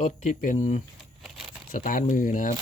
รถที่เป็นสตาร์ทมือนะครับ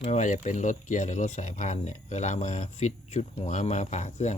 ไม่ว่าจะเป็นรถเกียร์หรือรถสายพานเนี่ย เวลามาฟิตชุดหัวมาผ่าเครื่อง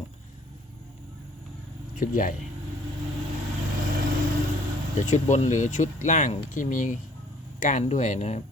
ชุดใหญ่ จะชุดบนหรือชุดล่างที่มีก้านด้วยนะครับ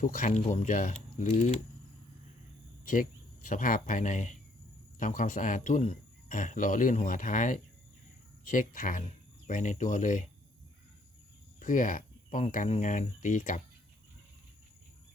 ทุกคันผมจะรื้อเช็คสภาพภายในทำความสะอาดทุ่นอะหล่อลื่นหัวท้าย เช็คฐานไปในตัวเลย เพื่อ ป้องกันงานตีกลับ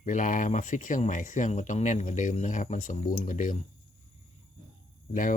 เวลามาฟิตเครื่องใหม่เครื่องก็ต้องแน่นกว่าเดิมนะครับ มันสมบูรณ์กว่าเดิม แล้ว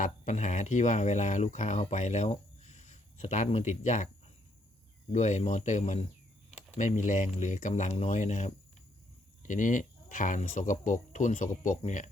ตัดปัญหาที่ว่าเวลาลูกค้าเอาไปแล้วสตาร์ทมือติดยาก ด้วยมอเตอร์มันไม่มีแรงหรือกำลังน้อยนะครับ ทีนี้ฐานสกปรกทุ่นสกปรกเนี่ย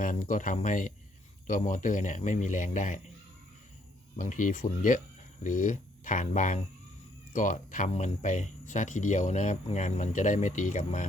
มันก็ทำให้ตัวมอเตอร์เนี่ยไม่มีแรงได้ บางทีฝุ่นเยอะหรือฐานบาง ก็ทำมันไปซะทีเดียวนะครับ งานมันจะได้ไม่ตีกลับมา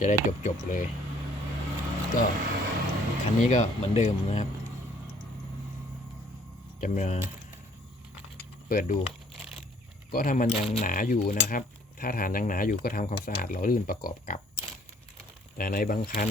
จะได้จบจบๆเลย ก็คันนี้ก็เหมือนเดิมนะครับ จะมาเปิดดู ก็ถ้ามันยังหนาอยู่นะครับ ถ้าฐานยังหนาอยู่ก็ทำความสะอาดหล่อลื่นประกอบกับ แต่ในบางคัน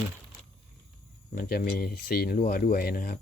มันจะมีซีนรั่วด้วยนะครับ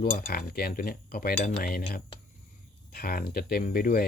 รั่วผ่านแกนตัวนี้ยเข้าไปด้านในนะครับ ฐานจะเต็มไปด้วย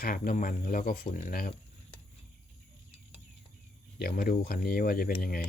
คราบน้ำมันแล้วก็ฝุ่นนะครับ เดี๋ยวมาดูคันนี้ว่าจะเป็นยังไง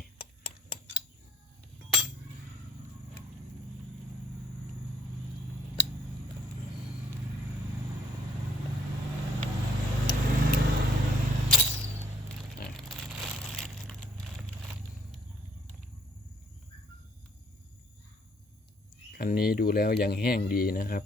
คันนี้ดูแล้วยังแห้งดีนะครับ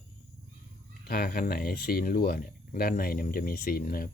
ถ้าคันไหนซีนรั่วเนี่ย ด้านในเนี่ยมันจะมีซีนนะครับ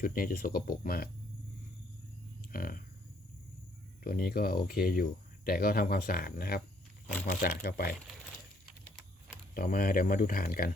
ชุดนี้จะสกปรกมาก อ่า ตัวนี้ก็โอเคอยู่ แต่ก็ทำความสะอาดนะครับทำความสะอาดเข้าไป ต่อมาเดี๋ยวมาดูฐานกัน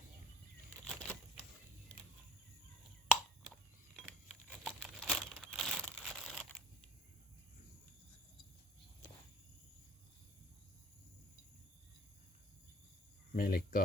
แม่เหล็กก็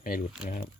ไม่หลุดนะครับ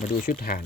มาดูชุดฐาน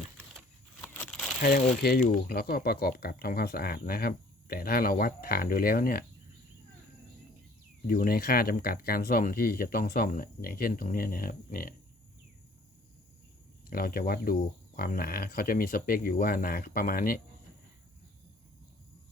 ถ้ายังโอเคอยู่เราก็ประกอบกับทำความสะอาดนะครับ แต่ถ้าเราวัดฐานดูแล้วเนี่ย อยู่ในค่าจำกัดการซ่อมที่จะต้องซ่อมเนี่ยอย่างเช่นตรงนี้นะครับ เนี่ย เราจะวัดดูความหนาเขาจะมีสเปคอยู่ว่าหนาประมาณนี้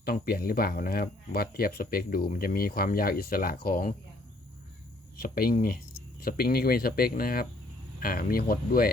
ต้องเปลี่ยนหรือเปล่านะครับ วัดเทียบสเปคดูมันจะมีความยาวอิสระของสปริงนี่สปริงนี่ก็เป็นสเปคนะครับ อ่ามีหดด้วย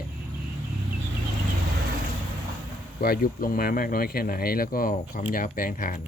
ว่ายุบลงมามากน้อยแค่ไหน แล้วก็ความยาวแปลงฐาน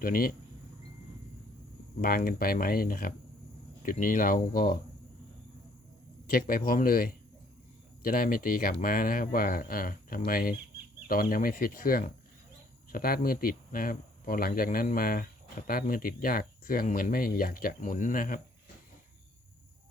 ตัวนี้ บางเกันไปไหมนะครับ จุดนี้เราก็ เช็คไปพร้อมเลย จะได้ไม่ตีกลับมานะครับ ว่าอ่าทำไมตอนยังไม่ฟิตเครื่องสตาร์ทมือติดนะครับ พอหลังจากนั้นมาสตาร์ทมือติดยากเครื่องเหมือนไม่อยากจะหมุนนะครับ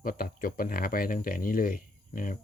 ก็ตัดจบปัญหาไปตั้งแต่นี้เลยนะครับ